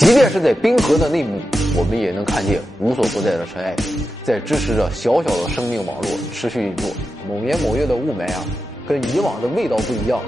即便是在冰河的内部，我们也能看见无所不在的尘埃，在支持着小小的生命网络持续运作。某年某月的雾霾啊，跟以往的味道不一样，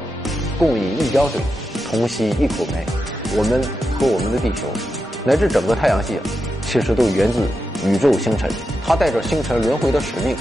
共饮一江水，同吸一口霾。我们和我们的地球，乃至整个太阳系，其实都源自宇宙星辰。它带着星辰轮回的使命，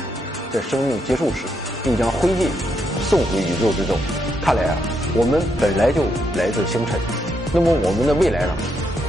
在生命结束时，并将灰烬送回宇宙之中。看来啊，我们本来就来自星辰，那么我们的未来呢？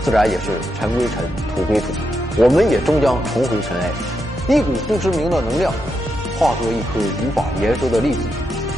自然也是尘归尘，土归土，我们也终将重回尘埃。一股不知名的能量，化作一颗无法言说的粒子，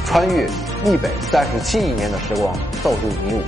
穿越一百三十七亿年的时光，造就你我。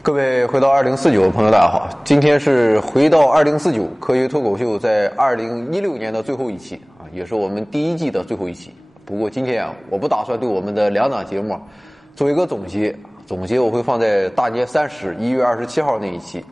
各位回到二零四九的朋友，大家好，今天是回到二零四九科学脱口秀在二零一六年的最后一期啊，也是我们第一季的最后一期。不过今天啊，我不打算对我们的两档节目做一个总结，总结我会放在大年三十一月二十七号那一期，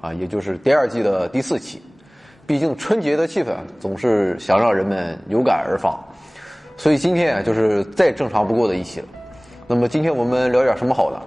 啊，也就是第二季的第四期。毕竟春节的气氛总是想让人们有感而发，所以今天啊就是再正常不过的一期了。那么今天我们聊点什么好的？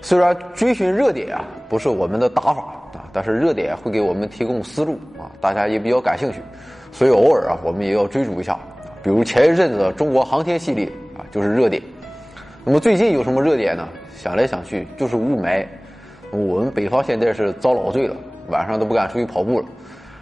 虽然追寻热点啊不是我们的打法啊，但是热点会给我们提供思路啊，大家也比较感兴趣，所以偶尔啊我们也要追逐一下。比如前一阵子的中国航天系列啊，就是热点。那么最近有什么热点呢？想来想去就是雾霾。我们北方现在是遭老罪了，晚上都不敢出去跑步了。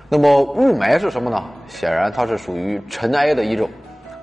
那么雾霾是什么呢？显然它是属于尘埃的一种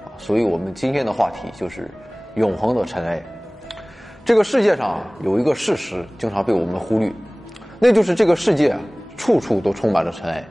啊。所以我们今天的话题就是永恒的尘埃。这个世界上有一个事实经常被我们忽略，那就是这个世界处处都充满了尘埃。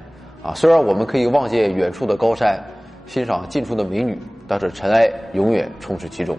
啊，虽然我们可以望见远处的高山。欣赏近处的美女，但是尘埃永远充斥其中。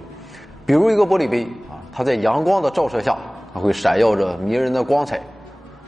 比如一个玻璃杯啊，它在阳光的照射下，它会闪耀着迷人的光彩。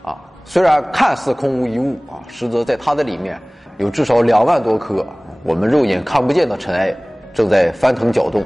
啊，虽然看似空无一物啊，实则在它的里面有至少两万多颗我们肉眼看不见的尘埃正在翻腾搅动。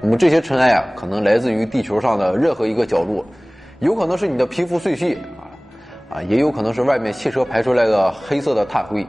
那么这些尘埃啊，可能来自于地球上的任何一个角落，有可能是你的皮肤碎屑啊，啊，也有可能是外面汽车排出来的黑色的碳灰。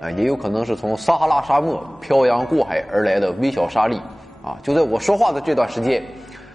啊，也有可能是从撒哈拉沙漠漂洋过海而来的微小沙粒，啊，就在我说话的这段时间，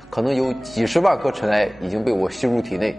可能有几十万颗尘埃已经被我吸入体内。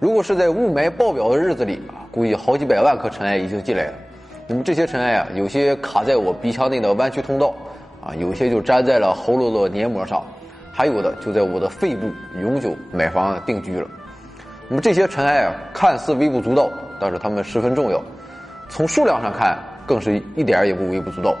如果是在雾霾爆表的日子里啊，估计好几百万颗尘埃已经进来了。那么这些尘埃啊，有些卡在我鼻腔内的弯曲通道，啊，有些就粘在了喉咙的黏膜上，还有的就在我的肺部永久买房定居了。那么这些尘埃啊，看似微不足道，但是它们十分重要。从数量上看。更是一点也不微不足道，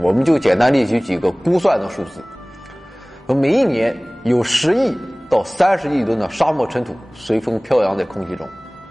我们就简单列举几个估算的数字。每一年有十亿到三十亿吨的沙漠尘土随风飘扬在空气中，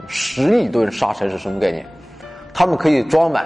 十亿吨沙尘是什么概念？它们可以装满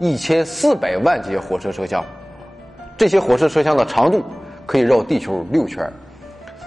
一千四百万节火车车厢，这些火车车厢的长度可以绕地球六圈。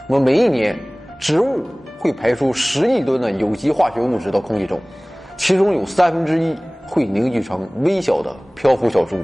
我每一年，植物会排出十亿吨的有机化学物质到空气中，其中有三分之一。会凝聚成微小的漂浮小珠。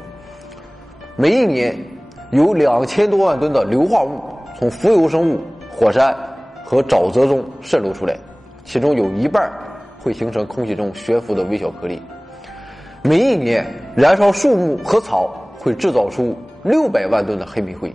每一年有两千多万吨的硫化物从浮游生物、火山和沼泽中渗漏出来，其中有一半会形成空气中悬浮的微小颗粒。每一年燃烧树木和草会制造出六百万吨的黑煤灰。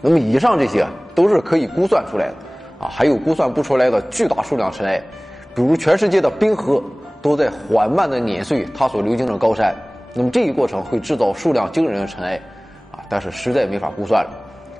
那么以上这些都是可以估算出来的啊，还有估算不出来的巨大数量尘埃，比如全世界的冰河。都在缓慢的碾碎它所流经的高山，那么这一过程会制造数量惊人的尘埃，啊，但是实在没法估算了。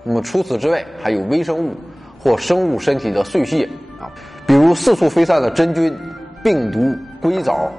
那么除此之外，还有微生物或生物身体的碎屑啊，比如四处飞散的真菌、病毒、硅藻、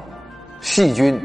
细菌、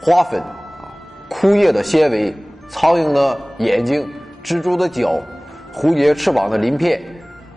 花粉啊，枯叶的纤维、苍蝇的眼睛、蜘蛛的脚、蝴蝶翅膀的鳞片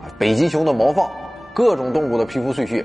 啊，北极熊的毛发，各种动物的皮肤碎屑。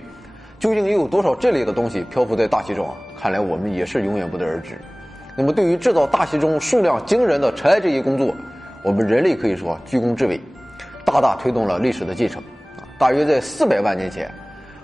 究竟又有多少这类的东西漂浮在大气中啊？看来我们也是永远不得而知。那么，对于制造大气中数量惊人的尘埃这一工作，我们人类可以说居功至伟，大大推动了历史的进程。大约在四百万年前，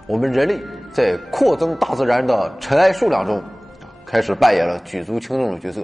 我们人类在扩增大自然的尘埃数量中，啊，开始扮演了举足轻重的角色，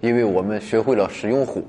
因为我们学会了使用火。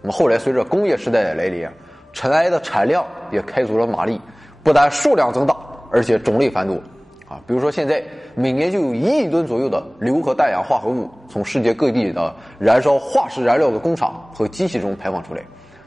那么后来随着工业时代的来临，尘埃的产量也开足了马力，不但数量增大，而且种类繁多。啊，比如说现在每年就有一亿吨左右的硫和氮氧化合物从世界各地的燃烧化石燃料的工厂和机器中排放出来，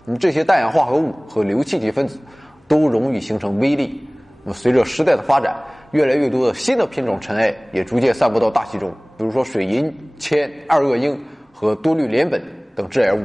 那么这些氮氧化合物和硫气体分子都容易形成微粒。那么随着时代的发展，越来越多的新的品种尘埃也逐渐散布到大气中，比如说水银、铅、二恶英和多氯联苯等致癌物。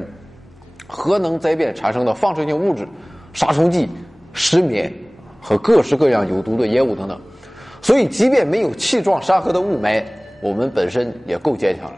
核能灾变产生的放射性物质、杀虫剂、石棉和各式各样有毒的烟雾等等，所以即便没有气状山河的雾霾，我们本身也够坚强了。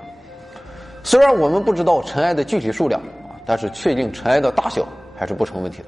虽然我们不知道尘埃的具体数量啊，但是确定尘埃的大小还是不成问题的。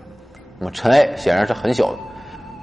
那么尘埃显然是很小的，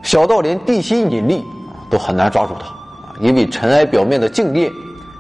小到连地心引力啊都很难抓住它啊，因为尘埃表面的静电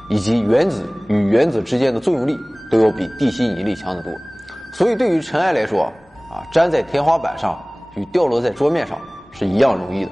以及原子与原子之间的作用力都要比地心引力强得多。所以，对于尘埃来说，啊，粘在天花板上与掉落在桌面上是一样容易的。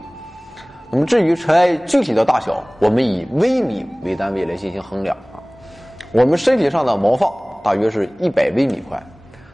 那么，至于尘埃具体的大小，我们以微米为单位来进行衡量啊。我们身体上的毛发大约是一百微米宽，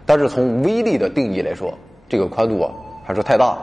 但是从微粒的定义来说，这个宽度啊还是太大。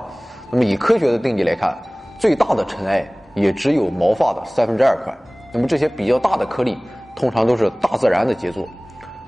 那么，以科学的定义来看，最大的尘埃也只有毛发的三分之二宽。那么，这些比较大的颗粒通常都是大自然的杰作。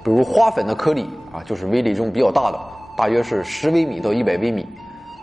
比如花粉的颗粒啊，就是微粒中比较大的，大约是十微米到一百微米，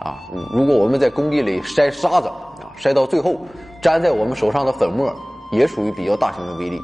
啊，如果我们在工地里筛沙子啊，筛到最后粘在我们手上的粉末，也属于比较大型的微粒，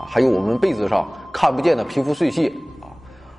啊，还有我们被子上看不见的皮肤碎屑啊，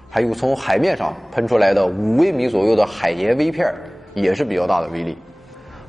还有从海面上喷出来的五微米左右的海盐微片，也是比较大的微粒。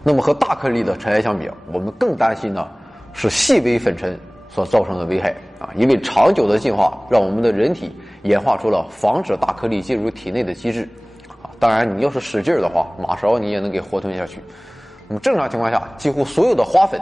那么和大颗粒的尘埃相比，我们更担心的是细微粉尘所造成的危害啊，因为长久的进化让我们的人体。演化出了防止大颗粒进入体内的机制，当然你要是使劲儿的话，马勺你也能给活吞下去。那么正常情况下，几乎所有的花粉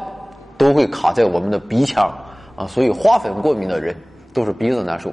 都会卡在我们的鼻腔，啊，所以花粉过敏的人都是鼻子难受。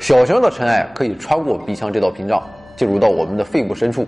小型的尘埃可以穿过鼻腔这道屏障，进入到我们的肺部深处。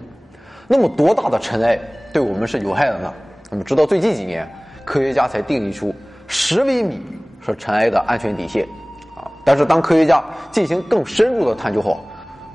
那么多大的尘埃对我们是有害的呢？那么直到最近几年，科学家才定义出十微米是尘埃的安全底线啊。但是，当科学家进行更深入的探究后，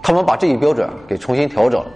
他们把这一标准给重新调整了。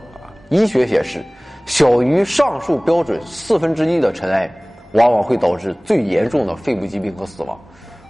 医学显示，小于上述标准四分之一的尘埃，往往会导致最严重的肺部疾病和死亡。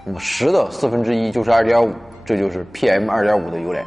那么，十的四分之一就是二点五，这就是 PM 二点五的由来。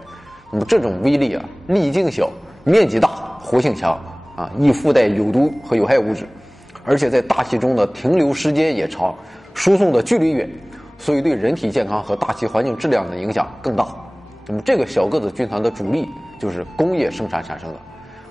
那么，这种微粒啊，粒径小，面积大，活性强，啊，易附带有毒和有害物质，而且在大气中的停留时间也长，输送的距离远。所以，对人体健康和大气环境质量的影响更大。那么，这个小个子军团的主力就是工业生产产生的。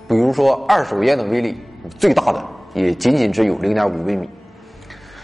比如说，二手烟的微粒最大的也仅仅只有零点五微米。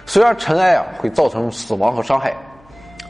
虽然尘埃啊会造成死亡和伤害，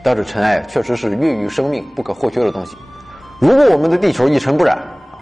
但是尘埃确实是孕育生命不可或缺的东西。如果我们的地球一尘不染，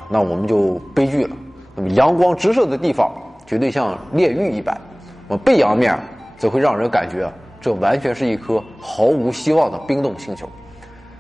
那我们就悲剧了。那么，阳光直射的地方绝对像炼狱一般，那么背阳面则会让人感觉。这完全是一颗毫无希望的冰冻星球。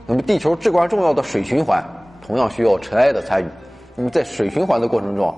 那么，地球至关重要的水循环同样需要尘埃的参与。那么，在水循环的过程中，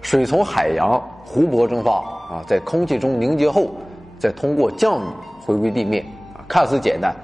水从海洋、湖泊蒸发啊，在空气中凝结后，再通过降雨回归地面啊，看似简单，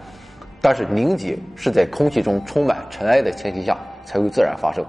但是凝结是在空气中充满尘埃的前提下才会自然发生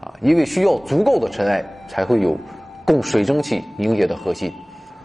啊，因为需要足够的尘埃才会有供水蒸气凝结的核心。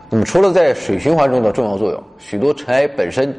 那么，除了在水循环中的重要作用，许多尘埃本身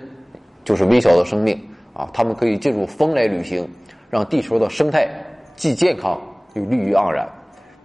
就是微小的生命啊，它们可以借助风来旅行，让地球的生态既健康又绿意盎然。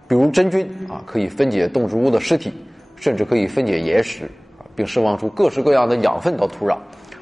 比如真菌啊，可以分解动植物的尸体，甚至可以分解岩石啊，并释放出各式各样的养分到土壤，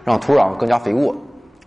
让土壤更加肥沃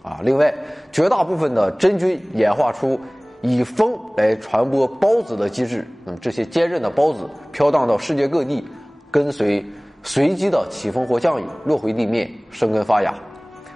啊。另外，绝大部分的真菌演化出以风来传播孢子的机制，那么这些坚韧的孢子飘荡到世界各地，跟随。随机的起风或降雨，落回地面，生根发芽。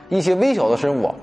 一些微小的生物啊，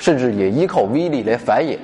甚至也依靠微粒来繁衍。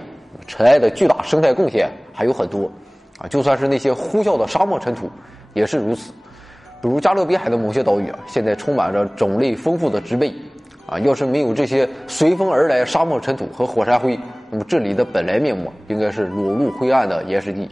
尘埃的巨大生态贡献还有很多，啊，就算是那些呼啸的沙漠尘土，也是如此。比如加勒比海的某些岛屿啊，现在充满着种类丰富的植被，啊，要是没有这些随风而来沙漠尘土和火山灰，那么这里的本来面目应该是裸露灰暗的岩石地。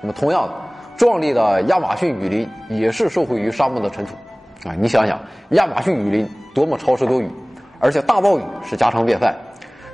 那么同样的，壮丽的亚马逊雨林也是受惠于沙漠的尘土。啊，你想想，亚马逊雨林多么潮湿多雨，而且大暴雨是家常便饭，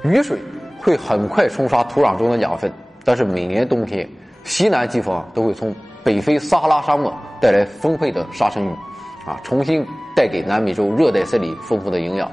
雨水会很快冲刷土壤中的养分。但是每年冬天，西南季风都会从北非撒哈拉沙漠带来丰沛的沙尘雨，啊，重新带给南美洲热带森林丰富的营养。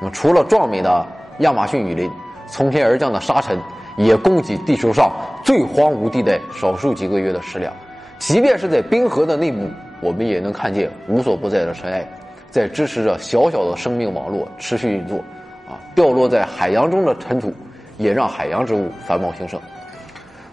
那么，除了壮美的亚马逊雨林，从天而降的沙尘也供给地球上最荒芜地带少数几个月的食粮。即便是在冰河的内部，我们也能看见无所不在的尘埃，在支持着小小的生命网络持续运作。啊，掉落在海洋中的尘土，也让海洋植物繁茂兴盛。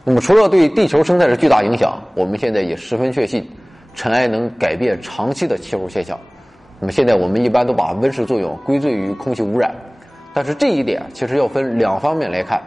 那么，除了对地球生态的巨大影响，我们现在也十分确信，尘埃能改变长期的气候现象。那么，现在我们一般都把温室作用归罪于空气污染，但是这一点其实要分两方面来看，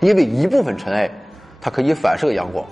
因为一部分尘埃它可以反射阳光。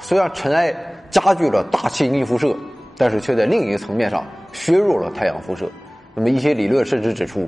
虽然尘埃加剧了大气逆辐射，但是却在另一个层面上削弱了太阳辐射。那么一些理论甚至指出，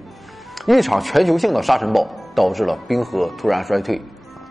一场全球性的沙尘暴导致了冰河突然衰退，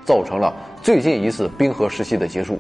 造成了最近一次冰河时期的结束。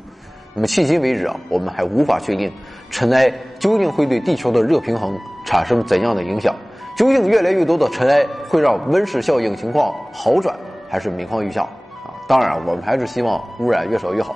那么迄今为止啊，我们还无法确定尘埃究竟会对地球的热平衡产生怎样的影响。究竟越来越多的尘埃会让温室效应情况好转，还是每况愈下？啊，当然，我们还是希望污染越少越好。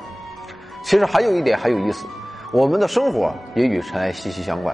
其实还有一点很有意思，我们的生活也与尘埃息息相关，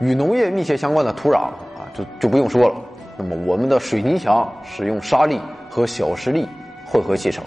与农业密切相关的土壤啊，就就不用说了。那么我们的水泥墙使用沙粒和小石粒混合砌成，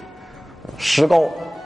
石膏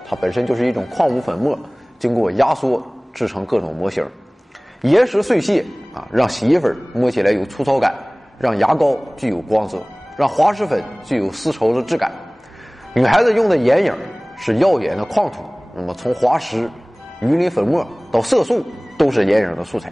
它本身就是一种矿物粉末，经过压缩制成各种模型。岩石碎屑啊，让洗衣粉摸起来有粗糙感，让牙膏具有光泽，让滑石粉具有丝绸的质感。女孩子用的眼影是耀眼的矿土。那么，从滑石、鱼鳞粉末到色素，都是眼影的素材。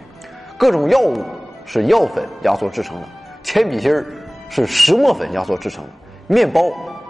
各种药物是药粉压缩制成的，铅笔芯儿是石墨粉压缩制成的，面包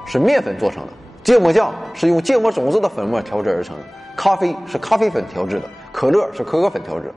是面粉做成的，芥末酱是用芥末种子的粉末调制而成的，咖啡是咖啡粉调制的，可乐是可可粉调制。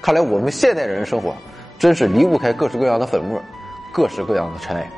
看来我们现代人生活真是离不开各式各样的粉末，各式各样的尘埃。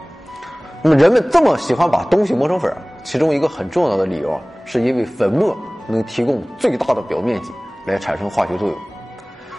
那么，人们这么喜欢把东西磨成粉，其中一个很重要的理由啊，是因为粉末。能提供最大的表面积来产生化学作用。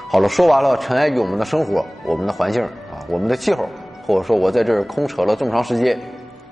好了，说完了尘埃与我们的生活、我们的环境啊、我们的气候，或者说我在这儿空扯了这么长时间，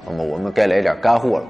那么我们该来点干货了。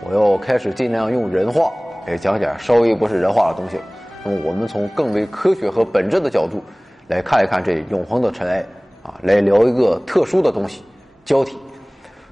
我要开始尽量用人话来讲点稍微不是人话的东西。那么我们从更为科学和本质的角度来看一看这永恒的尘埃啊，来聊一个特殊的东西——胶体。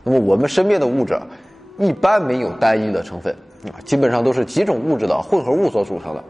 那么我们身边的物质一般没有单一的成分。啊，基本上都是几种物质的混合物所组成的，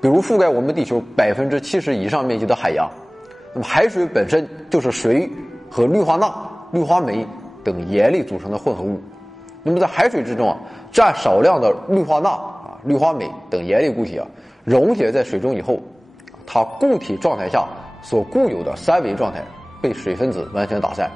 比如覆盖我们地球百分之七十以上面积的海洋，那么海水本身就是水和氯化钠、氯化镁等盐类组成的混合物。那么在海水之中啊，占少量的氯化钠啊、氯化镁等盐类固体啊，溶解在水中以后，它固体状态下所固有的三维状态被水分子完全打散，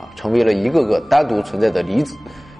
啊，成为了一个个单独存在的离子，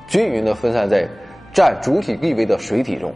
均匀的分散在。占主体地位的水体中，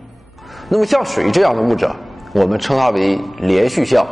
那么像水这样的物质啊，我们称它为连续相。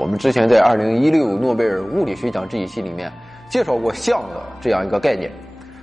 我们之前在二零一六诺贝尔物理学奖这一期里面介绍过相的这样一个概念。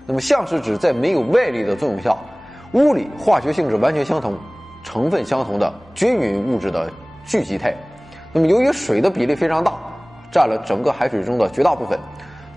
那么相是指在没有外力的作用下，物理化学性质完全相同、成分相同的均匀物质的聚集态。那么由于水的比例非常大，占了整个海水中的绝大部分，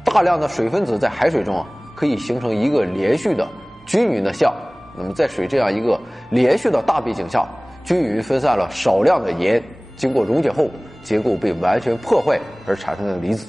大量的水分子在海水中啊可以形成一个连续的均匀的相。那么，在水这样一个连续的大背景下，均匀分散了少量的盐，经过溶解后，结构被完全破坏而产生的离子。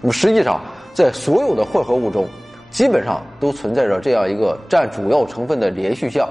那么，实际上，在所有的混合物中，基本上都存在着这样一个占主要成分的连续相，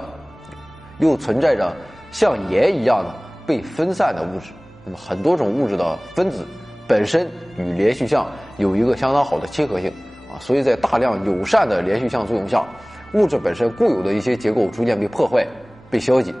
又存在着像盐一样的被分散的物质。那么，很多种物质的分子本身与连续相有一个相当好的亲和性啊，所以在大量友善的连续相作用下。物质本身固有的一些结构逐渐被破坏、被消解，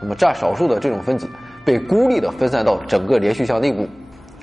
那么占少数的这种分子被孤立的分散到整个连续相内部。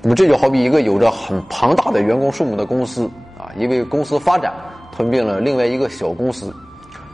那么这就好比一个有着很庞大的员工数目的公司啊，因为公司发展吞并了另外一个小公司，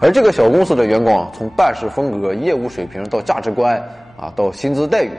而这个小公司的员工啊从办事风格、业务水平到价值观啊，到薪资待遇，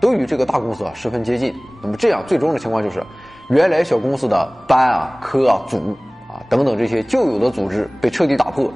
都与这个大公司啊十分接近。那么这样最终的情况就是，原来小公司的班啊、科啊、组啊。等等，这些旧有的组织被彻底打破，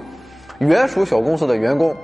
原属小公司的员工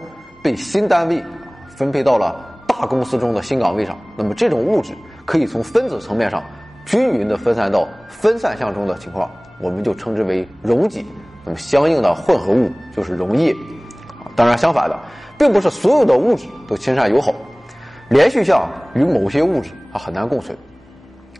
被新单位分配到了大公司中的新岗位上。那么，这种物质可以从分子层面上均匀的分散到分散相中的情况，我们就称之为溶解。那么，相应的混合物就是溶液。啊，当然，相反的，并不是所有的物质都亲善友好，连续相与某些物质它很难共存。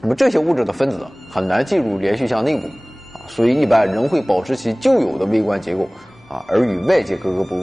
那么，这些物质的分子很难进入连续相内部。啊所以，一般仍会保持其旧有的微观结构，啊，而与外界格格不入。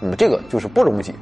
那么这个就是不溶解。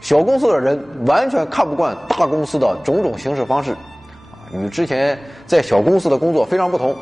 小公司的人完全看不惯大公司的种种行事方式，与之前在小公司的工作非常不同，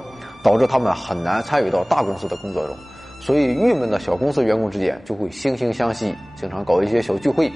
导致他们很难参与到大公司的工作中。所以，郁闷的小公司员工之间就会惺惺相惜，经常搞一些小聚会，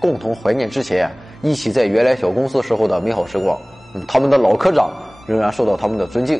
共同怀念之前一起在原来小公司时候的美好时光。他们的老科长仍然受到他们的尊敬，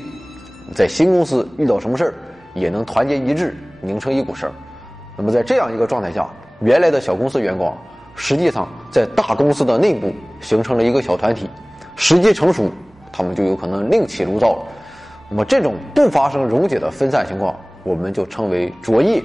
在新公司遇到什么事儿也能团结一致，拧成一股绳。那么在这样一个状态下，原来的小公司员工实际上在大公司的内部形成了一个小团体，时机成熟，他们就有可能另起炉灶了。那么这种不发生溶解的分散情况，我们就称为浊液。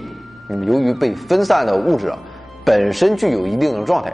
那么由于被分散的物质啊本身具有一定的状态，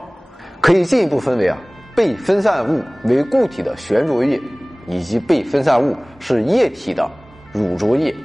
可以进一步分为啊。被分散物为固体的悬浊液，以及被分散物是液体的乳浊液。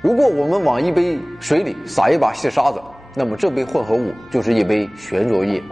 如果我们往一杯水里撒一把细沙子，那么这杯混合物就是一杯悬浊液。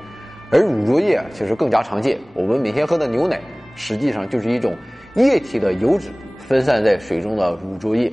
而乳浊液其实更加常见，我们每天喝的牛奶实际上就是一种液体的油脂分散在水中的乳浊液。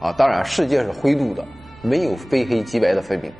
啊，当然世界是灰度的，没有非黑即白的分明。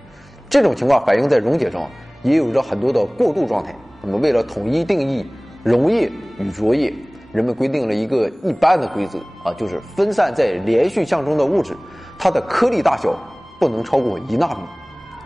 这种情况反映在溶解中，也有着很多的过渡状态。那么，为了统一定义溶液与浊液，人们规定了一个一般的规则啊，就是分散在连续相中的物质，它的颗粒大小不能超过一纳米。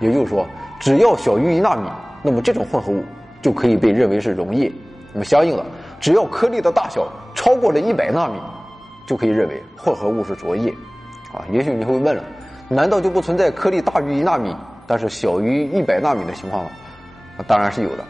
也就是说，只要小于一纳米，那么这种混合物就可以被认为是溶液。那么，相应的，只要颗粒的大小超过了一百纳米，就可以认为混合物是浊液。啊，也许你会问了，难道就不存在颗粒大于一纳米，但是小于一百纳米的情况吗？那当然是有的。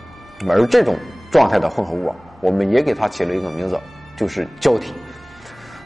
而这种状态的混合物啊，我们也给它起了一个名字，就是胶体。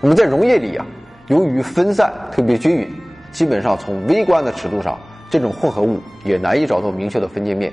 那么在溶液里啊，由于分散特别均匀，基本上从微观的尺度上，这种混合物也难以找到明确的分界面。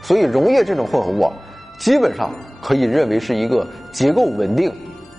所以溶液这种混合物啊，基本上可以认为是一个结构稳定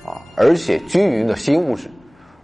啊，而且均匀的新物质。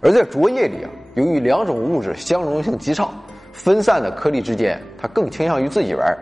而在浊液里啊，由于两种物质相容性极差，分散的颗粒之间它更倾向于自己玩。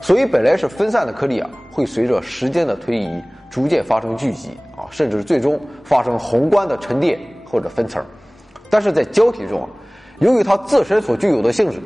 所以，本来是分散的颗粒啊，会随着时间的推移，逐渐发生聚集啊，甚至最终发生宏观的沉淀或者分层。但是在胶体中啊，由于它自身所具有的性质，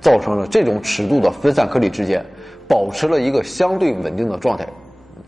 造成了这种尺度的分散颗粒之间保持了一个相对稳定的状态，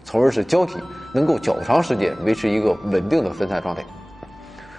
从而使胶体能够较长时间维持一个稳定的分散状态。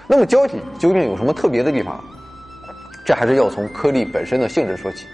那么，胶体究竟有什么特别的地方？这还是要从颗粒本身的性质说起。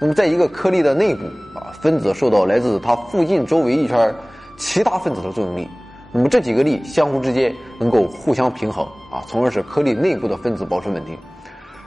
那么，在一个颗粒的内部啊，分子受到来自它附近周围一圈其他分子的作用力，那么这几个力相互之间能够互相平衡啊，从而使颗粒内部的分子保持稳定。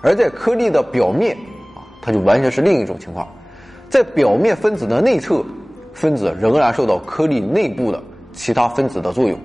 而在颗粒的表面啊，它就完全是另一种情况，在表面分子的内侧，分子仍然受到颗粒内部的其他分子的作用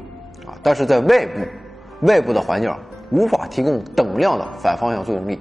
啊，但是在外部，外部的环境无法提供等量的反方向作用力，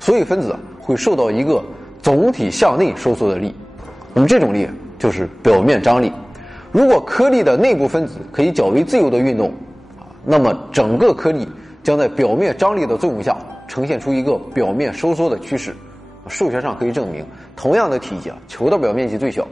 所以分子会受到一个。总体向内收缩的力，那么这种力就是表面张力。如果颗粒的内部分子可以较为自由的运动，啊，那么整个颗粒将在表面张力的作用下呈现出一个表面收缩的趋势。数学上可以证明，同样的体积啊，球的表面积最小，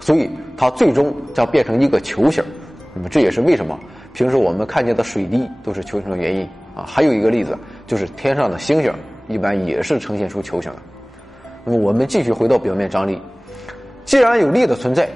所以它最终将变成一个球形。那么这也是为什么平时我们看见的水滴都是球形的原因啊。还有一个例子就是天上的星星一般也是呈现出球形的。那么我们继续回到表面张力，既然有力的存在，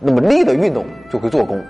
那么力的运动就会做功，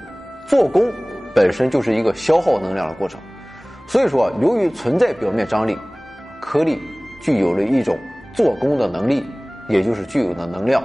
做功本身就是一个消耗能量的过程，所以说由于存在表面张力，颗粒具有了一种做功的能力，也就是具有的能量。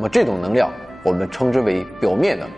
那么这种能量我们称之为表面能。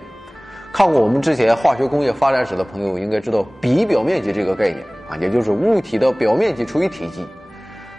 看过我们之前化学工业发展史的朋友应该知道比表面积这个概念啊，也就是物体的表面积除以体积，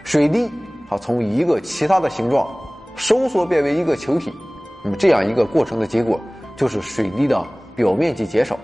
水滴。它从一个其他的形状收缩变为一个球体，那么这样一个过程的结果就是水滴的表面积减少，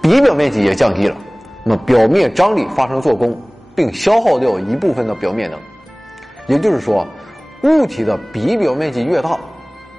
比表面积也降低了，那么表面张力发生做功，并消耗掉一部分的表面能。也就是说，物体的比表面积越大，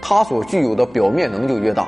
它所具有的表面能就越大。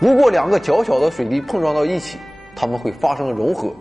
如果两个较小的水滴碰撞到一起，它们会发生融合，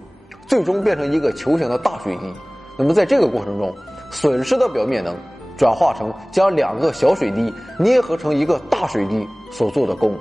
最终变成一个球形的大水滴。那么在这个过程中，损失的表面能转化成将两个小水滴捏合成一个大水滴所做的功，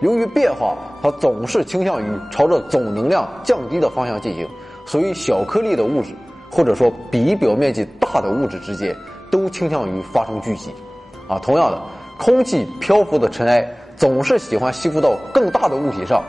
由于变化它总是倾向于朝着总能量降低的方向进行，所以小颗粒的物质或者说比表面积大的物质之间都倾向于发生聚集，啊，同样的，空气漂浮的尘埃总是喜欢吸附到更大的物体上，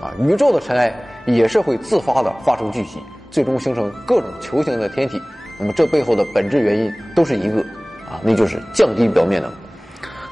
啊，宇宙的尘埃也是会自发的发生聚集，最终形成各种球形的天体。那么这背后的本质原因都是一个，啊，那就是降低表面能。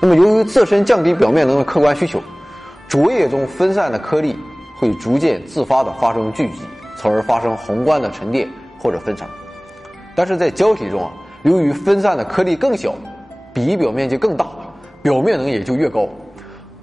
那么由于自身降低表面能的客观需求，浊液中分散的颗粒会逐渐自发的发生聚集，从而发生宏观的沉淀或者分层。但是在胶体中啊，由于分散的颗粒更小，比表面积更大，表面能也就越高，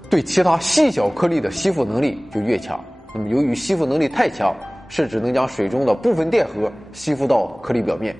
对其他细小颗粒的吸附能力就越强。那么由于吸附能力太强，甚至能将水中的部分电荷吸附到颗粒表面。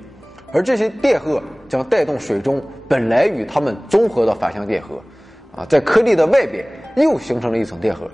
而这些电荷将带动水中本来与它们综合的反向电荷，啊，在颗粒的外边又形成了一层电荷。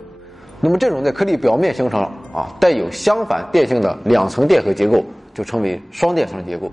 那么这种在颗粒表面形成啊带有相反电性的两层电荷结构，就称为双电层结构。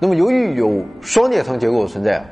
那么由于有双电层结构的存在，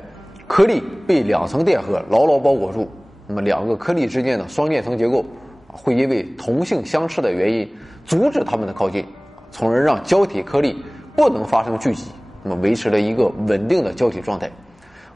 颗粒被两层电荷牢牢包裹住，那么两个颗粒之间的双电层结构啊会因为同性相斥的原因阻止它们的靠近，从而让胶体颗粒不能发生聚集。那么维持了一个稳定的胶体状态，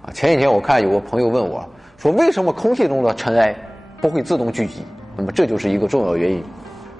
啊，前几天我看有个朋友问我，说为什么空气中的尘埃不会自动聚集？那么这就是一个重要原因。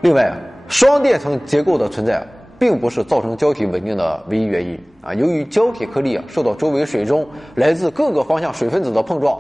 另外，双电层结构的存在，并不是造成胶体稳定的唯一原因啊。由于胶体颗粒啊受到周围水中来自各个方向水分子的碰撞，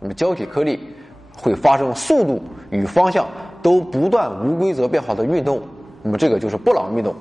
那么胶体颗粒会发生速度与方向都不断无规则变化的运动，那么这个就是布朗运动。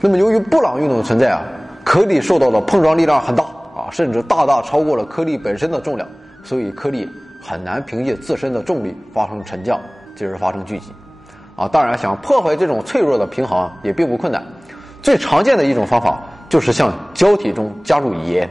那么由于布朗运动的存在啊。颗粒受到的碰撞力量很大啊，甚至大大超过了颗粒本身的重量，所以颗粒很难凭借自身的重力发生沉降，进而发生聚集。啊，当然想破坏这种脆弱的平衡也并不困难。最常见的一种方法就是向胶体中加入盐，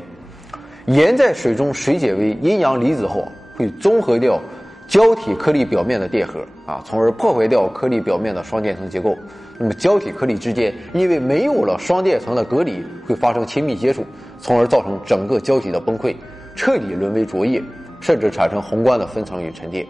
盐在水中水解为阴阳离子后，会中和掉胶体颗粒表面的电荷啊，从而破坏掉颗粒表面的双电层结构。那么胶体颗粒之间因为没有了双电层的隔离，会发生亲密接触，从而造成整个胶体的崩溃，彻底沦为浊液，甚至产生宏观的分层与沉淀。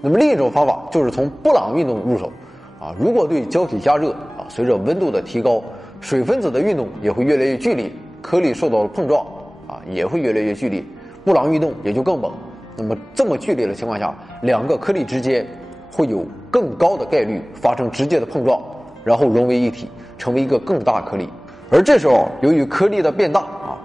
那么另一种方法就是从布朗运动入手，啊，如果对胶体加热，啊，随着温度的提高，水分子的运动也会越来越剧烈，颗粒受到了碰撞，啊，也会越来越剧烈，布朗运动也就更猛。那么这么剧烈的情况下，两个颗粒之间会有更高的概率发生直接的碰撞。然后融为一体，成为一个更大颗粒。而这时候，由于颗粒的变大啊，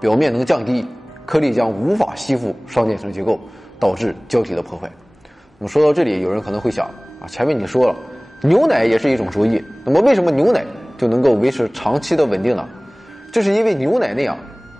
表面能降低，颗粒将无法吸附双电层结构，导致胶体的破坏。那么说到这里，有人可能会想啊，前面你说了，牛奶也是一种浊液，那么为什么牛奶就能够维持长期的稳定了？这是因为牛奶内啊，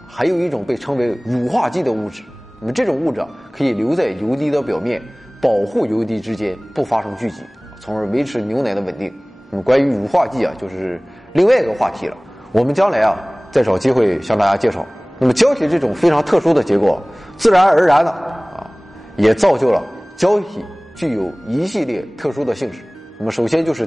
还有一种被称为乳化剂的物质。那么这种物质可以留在油滴的表面，保护油滴之间不发生聚集，从而维持牛奶的稳定。那么关于乳化剂啊，就是另外一个话题了。我们将来啊，再找机会向大家介绍。那么胶体这种非常特殊的结构，自然而然的啊，也造就了胶体具有一系列特殊的性质。那么首先就是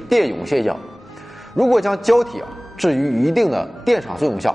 电泳现象。如果将胶体啊置于一定的电场作用下，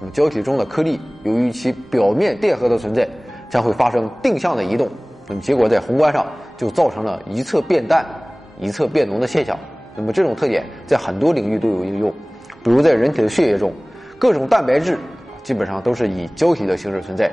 那么胶体中的颗粒由于其表面电荷的存在，将会发生定向的移动。那么结果在宏观上就造成了一侧变淡、一侧变浓的现象。那么这种特点在很多领域都有应用，比如在人体的血液中，各种蛋白质基本上都是以胶体的形式存在，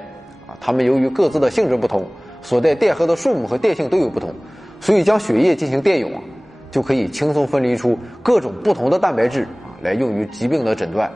啊，它们由于各自的性质不同，所带电荷的数目和电性都有不同，所以将血液进行电泳啊，就可以轻松分离出各种不同的蛋白质啊，来用于疾病的诊断。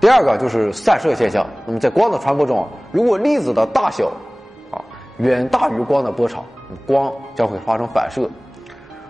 第二个就是散射现象，那么在光的传播中啊，如果粒子的大小啊远大于光的波长，光将会发生反射；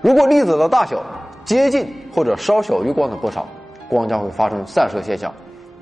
如果粒子的大小接近或者稍小于光的波长，光将会发生散射现象。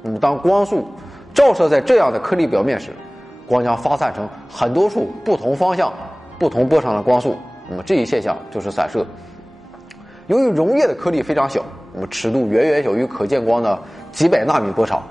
那么，当光束照射在这样的颗粒表面时，光将发散成很多处不同方向、不同波长的光束。那么，这一现象就是散射。由于溶液的颗粒非常小，那么尺度远远小于可见光的几百纳米波长，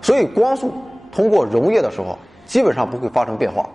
所以光速通过溶液的时候，基本上不会发生变化。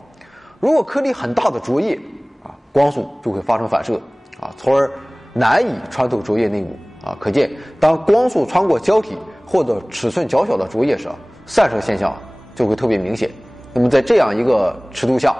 如果颗粒很大的浊液啊，光速就会发生反射啊，从而。难以穿透浊液内部啊，可见当光速穿过胶体或者尺寸较小的浊液时，散射现象就会特别明显。那么在这样一个尺度下，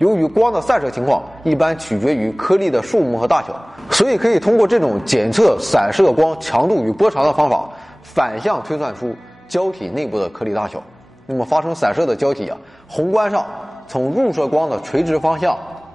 由于光的散射情况一般取决于颗粒的数目和大小，所以可以通过这种检测散射光强度与波长的方法，反向推算出胶体内部的颗粒大小。那么发生散射的胶体啊，宏观上从入射光的垂直方向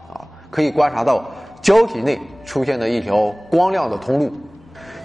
啊可以观察到胶体内出现的一条光亮的通路，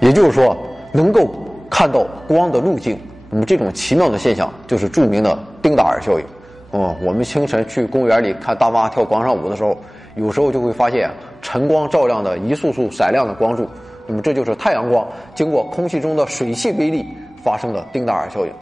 也就是说，能够看到光的路径。那么这种奇妙的现象就是著名的丁达尔效应。哦，我们清晨去公园里看大妈跳广场舞的时候，有时候就会发现晨光照亮的一束束闪亮的光柱。那么这就是太阳光经过空气中的水汽微粒发生的丁达尔效应。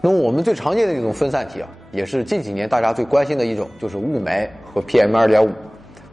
那么我们最常见的一种分散体啊，也是近几年大家最关心的一种，就是雾霾和 PM 二点五。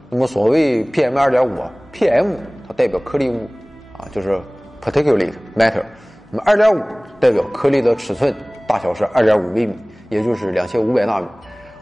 那么所谓 PM 二点五啊，PM 它代表颗粒物啊，就是 particulate matter。那么二点五代表颗粒的尺寸大小是二点五微米，也就是两千五百纳米。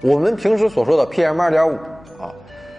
我们平时所说的 PM 二点五啊，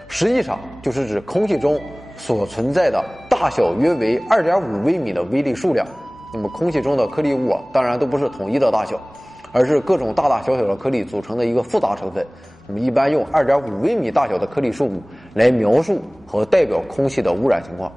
实际上就是指空气中所存在的大小约为二点五微米的微粒数量。那么空气中的颗粒物啊，当然都不是统一的大小，而是各种大大小小的颗粒组成的一个复杂成分。那么一般用二点五微米大小的颗粒数目来描述和代表空气的污染情况。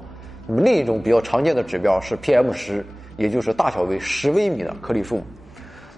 那么另一种比较常见的指标是 PM 十。也就是大小为十微米的颗粒数目，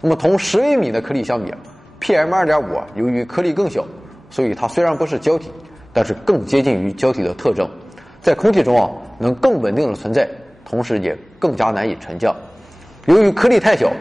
那么同十微米的颗粒相比，PM 二点五由于颗粒更小，所以它虽然不是胶体，但是更接近于胶体的特征，在空气中啊能更稳定的存在，同时也更加难以沉降。由于颗粒太小，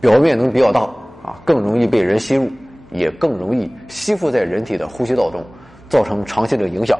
表面能比较大啊，更容易被人吸入，也更容易吸附在人体的呼吸道中，造成长期的影响。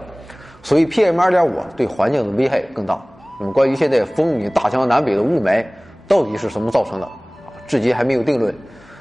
所以 PM 二点五对环境的危害更大。那么，关于现在风靡大江南北的雾霾到底是什么造成的？至今还没有定论。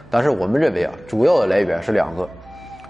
但是我们认为啊，主要的来源是两个，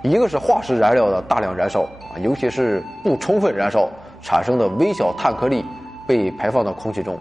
一个是化石燃料的大量燃烧啊，尤其是不充分燃烧产生的微小碳颗粒被排放到空气中。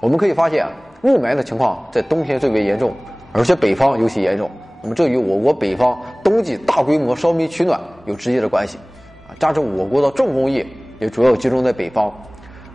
我们可以发现，雾霾的情况在冬天最为严重，而且北方尤其严重。那么这与我国北方冬季大规模烧煤取暖有直接的关系啊，加之我国的重工业也主要集中在北方。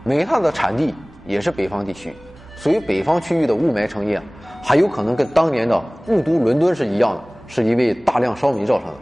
煤炭的产地也是北方地区，所以北方区域的雾霾成因，还有可能跟当年的雾都伦敦是一样的，是因为大量烧煤造成的。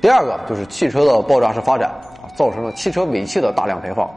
第二个就是汽车的爆炸式发展啊，造成了汽车尾气的大量排放，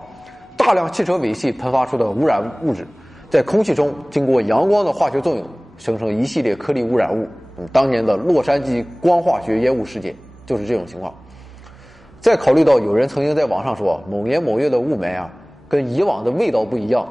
大量汽车尾气喷发出的污染物质，在空气中经过阳光的化学作用，形成一系列颗粒污染物。当年的洛杉矶光化学烟雾事件就是这种情况。再考虑到有人曾经在网上说某年某月的雾霾啊。跟以往的味道不一样，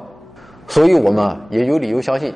所以我们也有理由相信，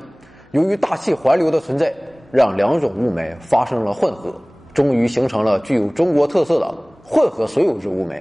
由于大气环流的存在，让两种雾霾发生了混合，终于形成了具有中国特色的混合所有制雾霾。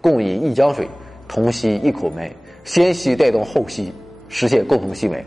共饮一江水，同吸一口霾，先吸带动后吸，实现共同吸霾。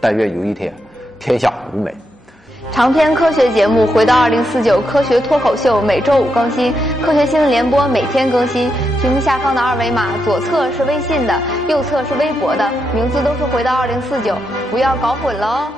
但愿有一天，天下无霾。长篇科学节目《回到二零四九科学脱口秀》每周五更新，科学新闻联播每天更新。屏幕下方的二维码，左侧是微信的，右侧是微博的，名字都是“回到二零四九”，不要搞混了哦。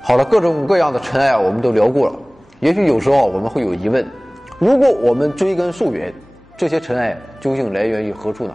好了，各种各样的尘埃我们都聊过了。也许有时候我们会有疑问：如果我们追根溯源，这些尘埃究竟来源于何处呢？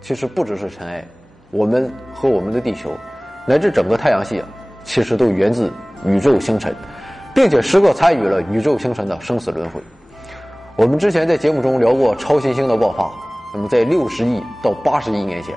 其实不只是尘埃，我们和我们的地球，乃至整个太阳系，其实都源自。宇宙星辰，并且时刻参与了宇宙星辰的生死轮回。我们之前在节目中聊过超新星的爆发，那么在六十亿到八十亿年前，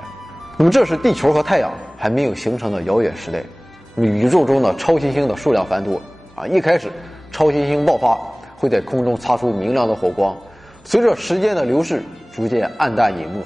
那么这是地球和太阳还没有形成的遥远时代。那么宇宙中的超新星的数量繁多啊，一开始超新星爆发会在空中擦出明亮的火光，随着时间的流逝逐渐暗淡隐没。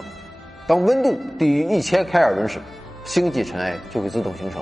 当温度低于一千开尔文时，星际尘埃就会自动形成。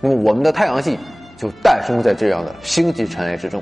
那么我们的太阳系。就诞生在这样的星际尘埃之中。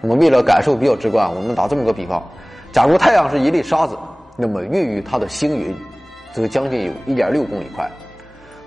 那么，为了感受比较直观，我们打这么个比方：假如太阳是一粒沙子，那么孕育它的星云，则将近有一点六公里宽。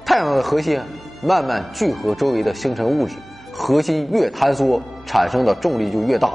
太阳的核心慢慢聚合周围的星辰物质，核心越坍缩，产生的重力就越大，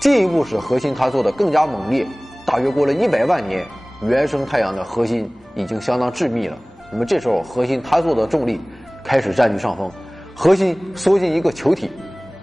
进一步使核心坍缩的更加猛烈。大约过了一百万年，原生太阳的核心已经相当致密了。那么这时候，核心坍缩的重力开始占据上风。核心缩进一个球体，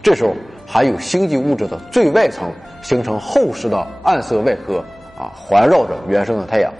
这时候还有星际物质的最外层形成厚实的暗色外壳啊，环绕着原生的太阳。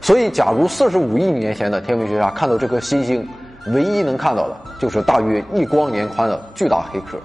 所以，假如四十五亿年前的天文学家看到这颗新星，唯一能看到的就是大约一光年宽的巨大黑壳。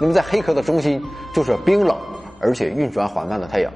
那么，在黑壳的中心就是冰冷而且运转缓慢的太阳。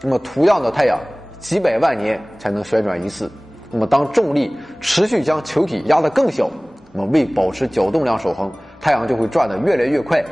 那么，同样的太阳几百万年才能旋转一次。那么，当重力持续将球体压得更小。那么，为保持角动量守恒，太阳就会转得越来越快。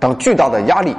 当巨大的压力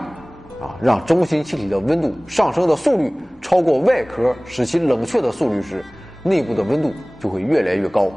啊，让中心气体的温度上升的速率超过外壳使其冷却的速率时，内部的温度就会越来越高，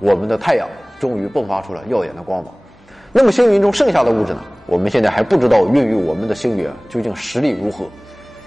我们的太阳终于迸发出了耀眼的光芒。那么星云中剩下的物质呢？我们现在还不知道孕育我们的星云究竟实力如何。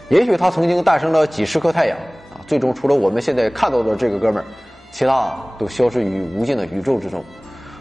也许它曾经诞生了几十颗太阳啊，最终除了我们现在看到的这个哥们儿，其他都消失于无尽的宇宙之中。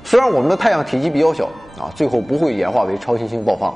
虽然我们的太阳体积比较小啊，最后不会演化为超新星爆发，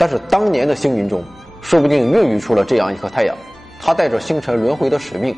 但是当年的星云中，说不定孕育出了这样一颗太阳，它带着星辰轮回的使命，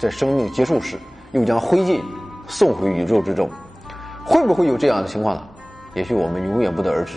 在生命结束时又将灰烬送回宇宙之中。会不会有这样的情况呢？也许我们永远不得而知。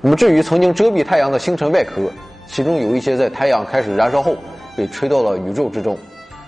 那么，至于曾经遮蔽太阳的星辰外壳，其中有一些在太阳开始燃烧后被吹到了宇宙之中，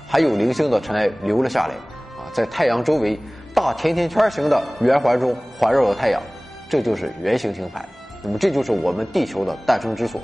还有零星的尘埃留了下来，啊，在太阳周围大甜甜圈形的圆环中环绕着太阳，这就是圆形星盘。那么，这就是我们地球的诞生之所。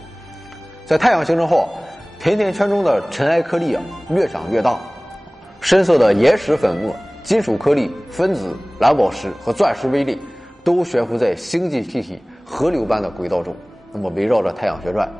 在太阳形成后，甜甜圈中的尘埃颗粒啊越长越大，深色的岩石粉末、金属颗粒、分子、蓝宝石和钻石微粒。都悬浮在星际气体河流般的轨道中，那么围绕着太阳旋转，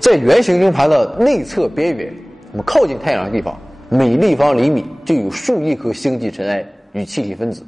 在圆形星盘的内侧边缘，那么靠近太阳的地方，每立方厘米就有数亿颗星际尘埃与气体分子。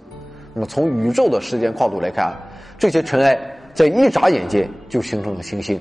那么从宇宙的时间跨度来看啊，这些尘埃在一眨眼间就形成了行星，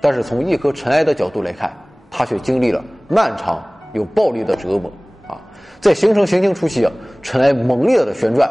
但是从一颗尘埃的角度来看，它却经历了漫长又暴力的折磨啊！在形成行星初期啊，尘埃猛烈的旋转。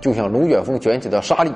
就像龙卷风卷起的沙粒，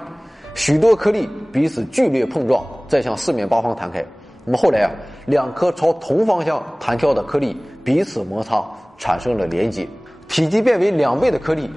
许多颗粒彼此剧烈碰撞，再向四面八方弹开。那么后来啊，两颗朝同方向弹跳的颗粒彼此摩擦，产生了连接。体积变为两倍的颗粒，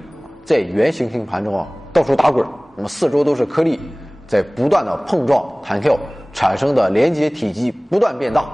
在圆形星盘中啊到处打滚。那么四周都是颗粒，在不断的碰撞弹跳，产生的连接体积不断变大。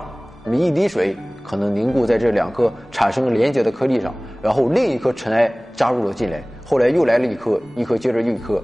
那么一滴水可能凝固在这两颗产生连接的颗粒上，然后另一颗尘埃加入了进来。后来又来了一颗，一颗接着又一颗。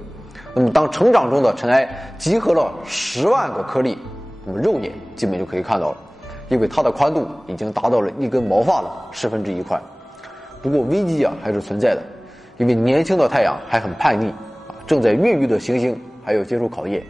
那么，当成长中的尘埃集合了十万个颗粒，那么肉眼基本就可以看到了，因为它的宽度已经达到了一根毛发的十分之一宽。不过危机啊还是存在的，因为年轻的太阳还很叛逆啊，正在孕育的行星还有接受考验。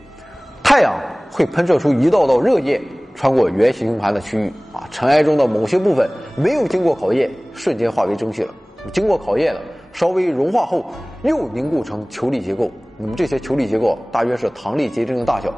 太阳会喷射出一道道热液，穿过圆形星盘的区域啊，尘埃中的某些部分没有经过考验，瞬间化为蒸汽了。经过考验了。稍微融化后，又凝固成球粒结构。那么这些球粒结构大约是糖粒结晶的大小，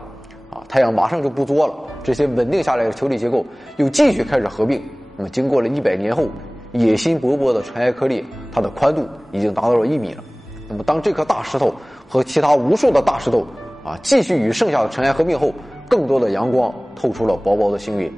啊，太阳马上就不作了。这些稳定下来的球粒结构又继续开始合并。那么经过了一百年后，野心勃勃的尘埃颗粒，它的宽度已经达到了一米了。那么当这颗大石头和其他无数的大石头啊继续与剩下的尘埃合并后，更多的阳光透出了薄薄的星云。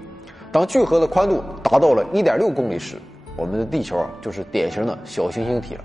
当聚合的宽度达到了一点六公里时，我们的地球就是典型的小行星体了。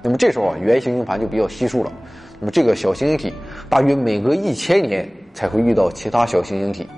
那么这时候啊，圆形星盘就比较稀疏了。那么这个小行星体大约每隔一千年才会遇到其他小行星体。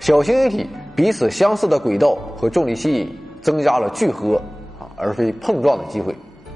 小行星体彼此相似的轨道和重力吸引，增加了聚合啊，而非碰撞的机会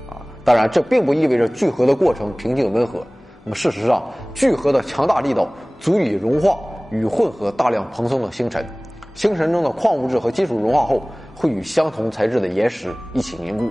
啊。当然，这并不意味着聚合的过程平静温和。那么事实上，聚合的强大力道足以融化与混合大量蓬松的星辰。星辰中的矿物质和金属融化后，会与相同材质的岩石一起凝固。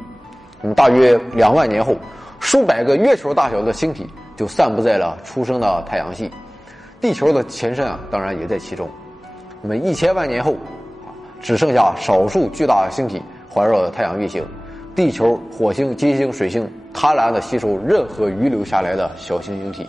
那么大约两万年后，数百个月球大小的星体就散布在了出生的太阳系，地球的前身啊，当然也在其中。那么一千万年后，只剩下少数巨大星体环绕着太阳运行，地球、火星、金星、水星贪婪的吸收任何遗留下来的小行星体，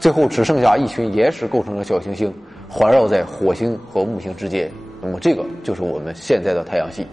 最后只剩下一群岩石构成的小行星环绕在火星和木星之间。那么这个就是我们现在的太阳系。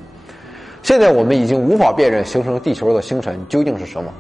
现在我们已经无法辨认形成地球的星辰究竟是什么。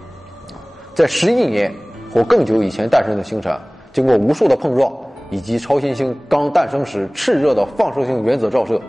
在十亿年或更久以前诞生的星辰，经过无数的碰撞，以及超新星刚诞生时炽热的放射性原子照射，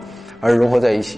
而融合在一起。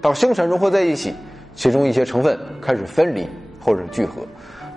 当星辰融合在一起，其中一些成分开始分离或者聚合，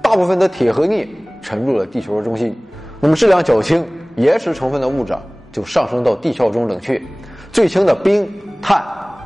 大部分的铁和镍沉入了地球的中心。那么质量较轻、岩石成分的物质就上升到地壳中冷却，最轻的冰、碳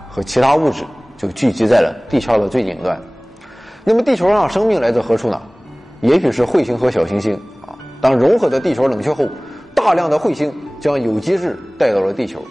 和其他物质。就聚集在了地壳的最顶端。那么，地球上生命来自何处呢？也许是彗星和小行星啊。当融合的地球冷却后，大量的彗星将有机质带到了地球，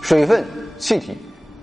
水分、气体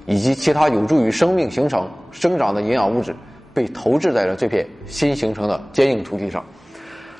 以及其他有助于生命形成、生长的营养物质被投掷在了这片新形成的坚硬土地上。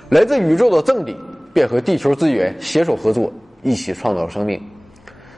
来自宇宙的赠礼便和地球资源携手合作，一起创造生命。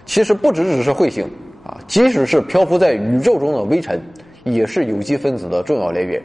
其实不只只是彗星。啊，即使是漂浮在宇宙中的微尘，也是有机分子的重要来源。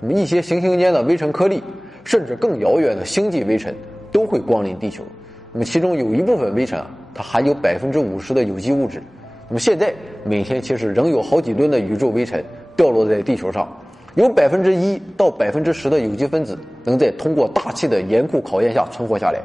那么一些行星间的微尘颗粒，甚至更遥远的星际微尘，都会光临地球。那么其中有一部分微尘啊，它含有百分之五十的有机物质。那么现在每天其实仍有好几吨的宇宙微尘掉落在地球上，有百分之一到百分之十的有机分子能在通过大气的严酷考验下存活下来，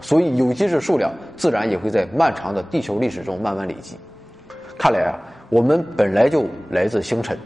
所以有机质数量自然也会在漫长的地球历史中慢慢累积。看来啊，我们本来就来自星辰，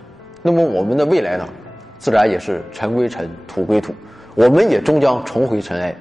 那么我们的未来呢，自然也是尘归尘，土归土，我们也终将重回尘埃，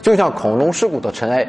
就像恐龙尸骨的尘埃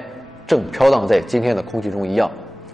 正飘荡在今天的空气中一样，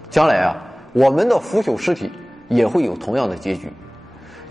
将来啊。我们的腐朽尸体也会有同样的结局。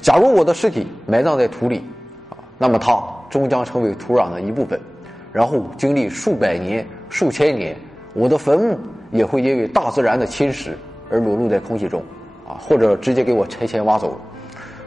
假如我的尸体埋葬在土里，啊，那么它终将成为土壤的一部分，然后经历数百年、数千年，我的坟墓也会因为大自然的侵蚀而裸露在空气中，啊，或者直接给我拆迁挖走。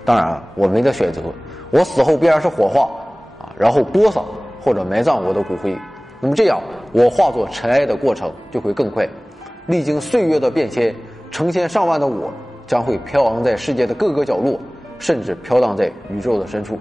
当然，我没得选择，我死后必然是火化，啊，然后播撒或者埋葬我的骨灰。那么这样，我化作尘埃的过程就会更快。历经岁月的变迁。成千上万的我将会飘扬在世界的各个角落，甚至飘荡在宇宙的深处。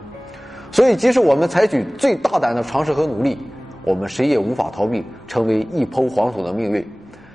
所以，即使我们采取最大胆的尝试和努力，我们谁也无法逃避成为一抔黄土的命运。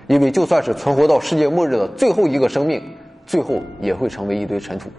因为，就算是存活到世界末日的最后一个生命，最后也会成为一堆尘土。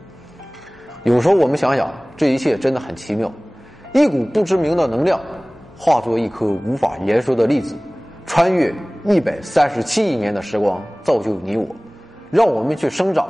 有时候，我们想想，这一切真的很奇妙。一股不知名的能量，化作一颗无法言说的粒子，穿越一百三十七亿年的时光，造就你我。让我们去生长，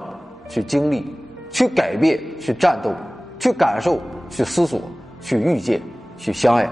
去经历，去改变，去战斗，去感受，去思索，去遇见，去相爱。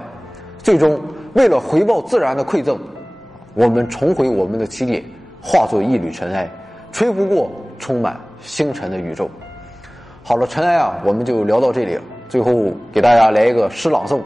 最终，为了回报自然的馈赠，我们重回我们的起点，化作一缕尘埃，吹拂过充满星辰的宇宙。好了，尘埃啊，我们就聊到这里了。最后，给大家来一个诗朗诵：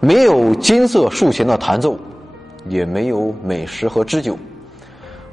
没有金色竖琴的弹奏，也没有美食和知酒。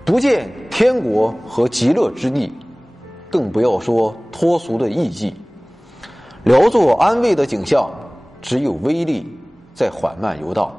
不见天国和极乐之地，更不要说脱俗的艺伎。聊作安慰的景象，只有威力在缓慢游荡。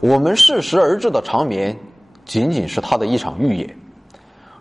我们适时而至的长眠，仅仅是他的一场预演。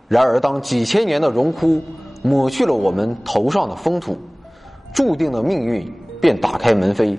然而，当几千年的荣枯抹去了我们头上的风土，注定的命运便打开门扉。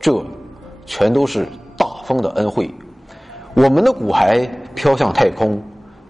这，全都是大风的恩惠。我们的骨骸飘向太空。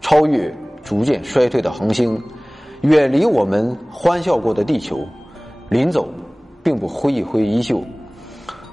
超越逐渐衰退的恒星，远离我们欢笑过的地球，临走并不挥一挥衣袖，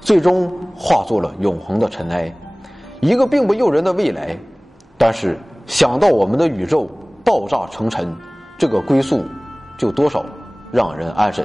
最终化作了永恒的尘埃。一个并不诱人的未来，但是想到我们的宇宙爆炸成尘，这个归宿就多少让人安神。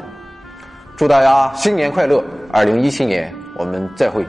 祝大家新年快乐！二零一七年我们再会。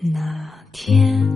那天